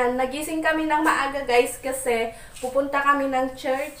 ayan, nagising kami ng maaga guys kasi pupunta kami ng church.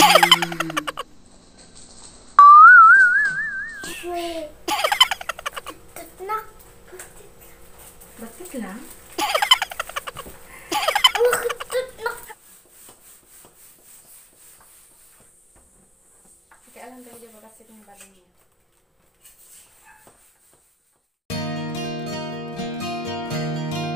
Wait.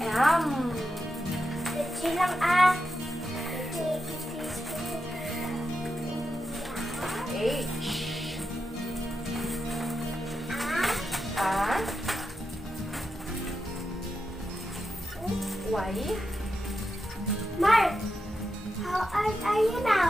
Ayan. Let's lang ah. H. A. Y. Mark, how old are you now?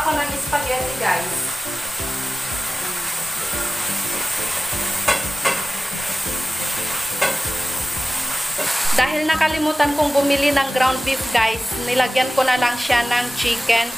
Ako ng spaghetti, guys. Dahil nakalimutan kong bumili ng ground beef, guys, nilagyan ko na lang siya ng chicken.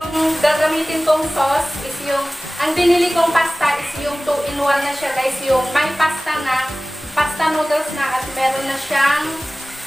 Yung gagamitin kong sauce is yung, ang binili kong pasta is yung 2-in-1 na siya, guys. Yung may pasta na, pasta noodles na at meron na siyang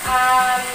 um,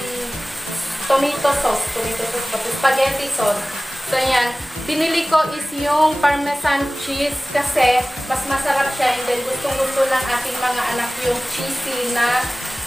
tomato sauce. Tomato sauce? Spaghetti sauce. So, yan. Binili ko is yung parmesan cheese kasi mas masarap siya and then gustong-gusto ng aking mga anak yung cheesy na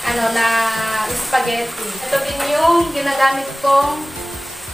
ano na spaghetti. Ito din yung ginagamit kong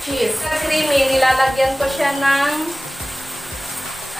cheese. Creamy, nilalagyan ko siya ng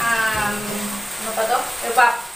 um, ano pa to? Evap.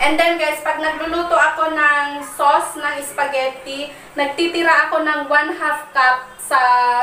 And then guys, pag nagluluto ako ng sauce ng spaghetti, nagtitira ako ng 1 half cup sa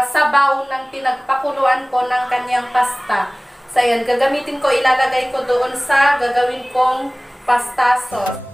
sabaw ng pinagpakuluan ko ng kanyang pasta. So yan, gagamitin ko, ilalagay ko doon sa gagawin kong pasta sauce.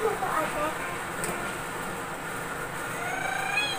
ブーツ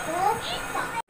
ポーズ。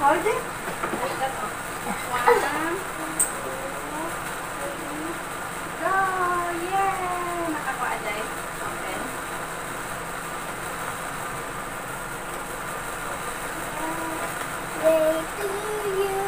hold it? That, oh. One, two, three, go! Yeah! Nakakuha to you.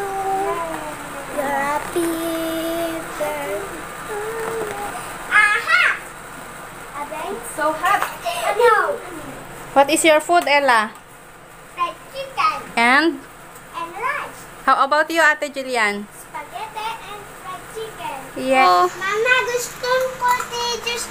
Your happy birthday. Aha! Abeng? So hot! Ano? What is your food, Ella? Fried chicken And. How about you, Ate Jillian? Spaghetti and fried chicken. Yes. Mama, gusto ko just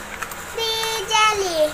di jelly.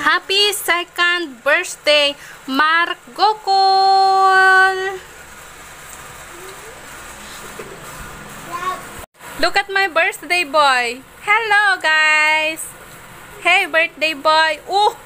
Happy second birthday, Mark Gokul! Look at my birthday boy. Hello, guys. Hey, birthday boy. Oh!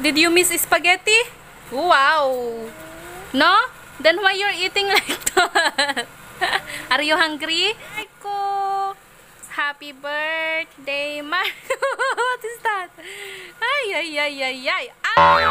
Did you miss spaghetti? Wow! No? Then why you're eating like that? Are you hungry? Marco! Happy birthday, Marco! what is that? Ay, ay, ay, ay, ay. Ay,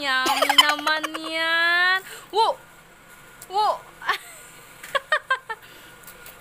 yummy naman yan. Whoa! Whoa!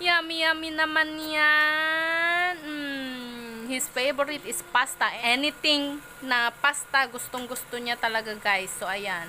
Yummy, yummy naman yan. Mm, his favorite is pasta. Anything na pasta, gustong gusto niya talaga guys. So ayan.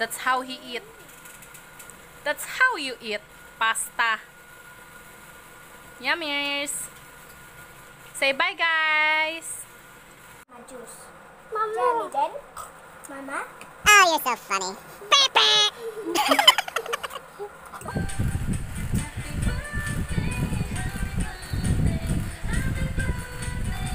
That's how he eat. That's how you eat pasta. Yummers! Say bye guys! My juice. Mama. Jelly then. Mama. Oh, you're so funny.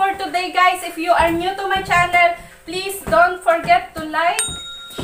for today guys. If you are new to my channel, please don't forget to like,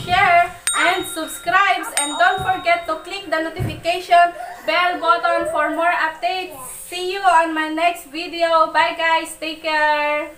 share, and subscribe. And don't forget to click the notification bell button for more updates. See you on my next video. Bye guys. Take care.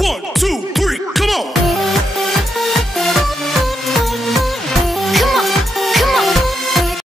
One, two, three, come on.